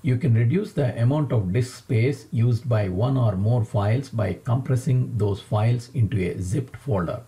You can reduce the amount of disk space used by one or more files by compressing those files into a zipped folder.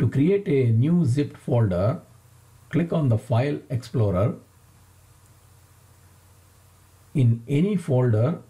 To create a new zipped folder, click on the File Explorer. In any folder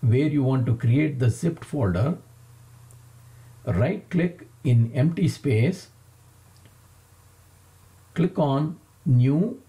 where you want to create the zipped folder, right click in empty space, click on New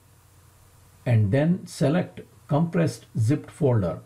and then select compressed zipped folder.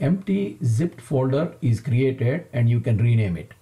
Empty zipped folder is created and you can rename it.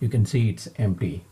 You can see it's empty.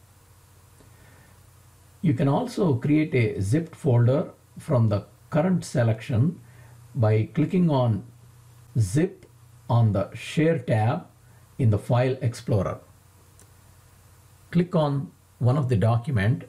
You can also create a zipped folder from the current selection by clicking on zip on the share tab in the file explorer. Click on one of the document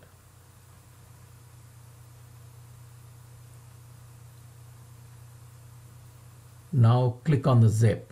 Now click on the zip.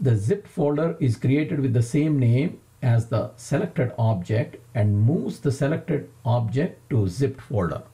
The zip folder is created with the same name as the selected object and moves the selected object to zipped folder.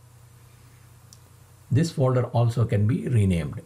This folder also can be renamed.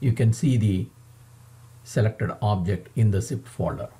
You can see the selected object in the zipped folder.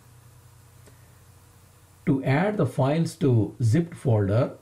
To add the files to zipped folder,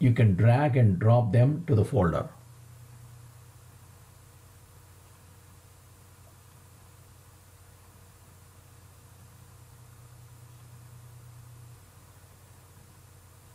you can drag and drop them to the folder.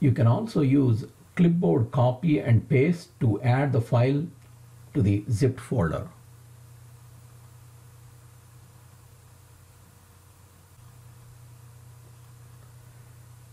You can also use clipboard copy and paste to add the file to the zipped folder.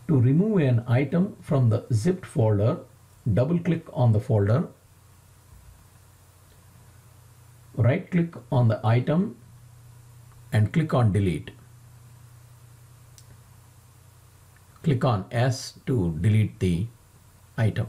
To remove an item from the zipped folder, double click on the folder, right click on the item and click on delete. Click on S to delete the item.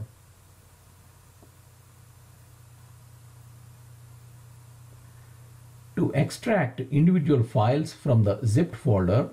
To extract individual files from the zipped folder,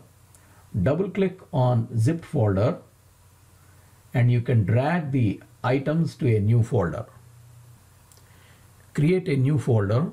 double click on zipped folder and you can drag the items to a new folder. Create a new folder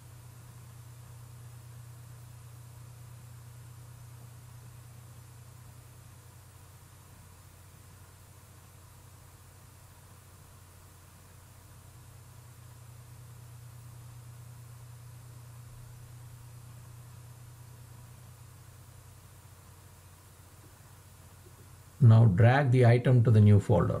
Now drag the item to the new folder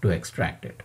to extract it.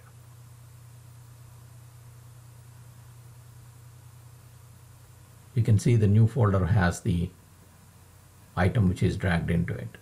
You can see the new folder has the item which is dragged into it.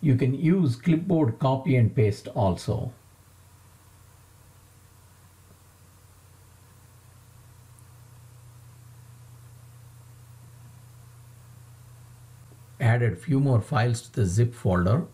You can use clipboard copy and paste also. Added a few more files to the zip folder.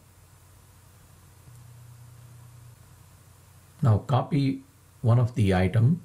Now copy one of the item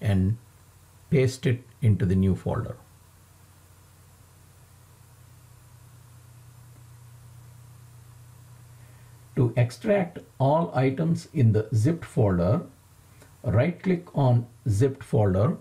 and paste it into the new folder. To extract all items in the zipped folder, right click on zipped folder.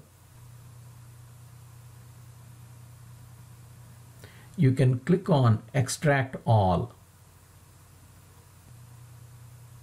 You can click on extract all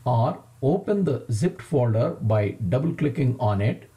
or open the zipped folder by double clicking on it.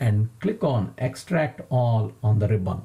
And click on extract all on the ribbon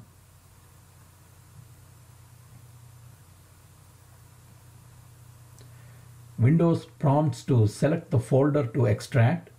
Windows prompts to select the folder to extract,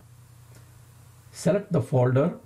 select the folder,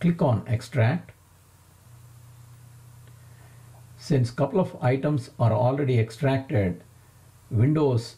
click on extract. Since couple of items are already extracted, Windows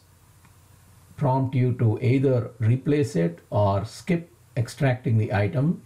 prompt you to either replace it or skip extracting the item.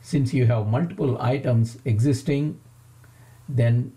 Since you have multiple items existing, then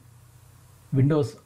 Windows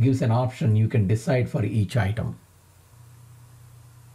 gives an option you can decide for each item.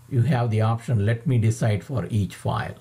You have the option let me decide for each file.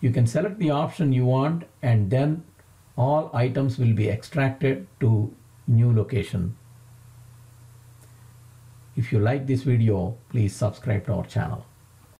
You can select the option you want and then all items will be extracted to new location. If you like this video, please subscribe to our channel.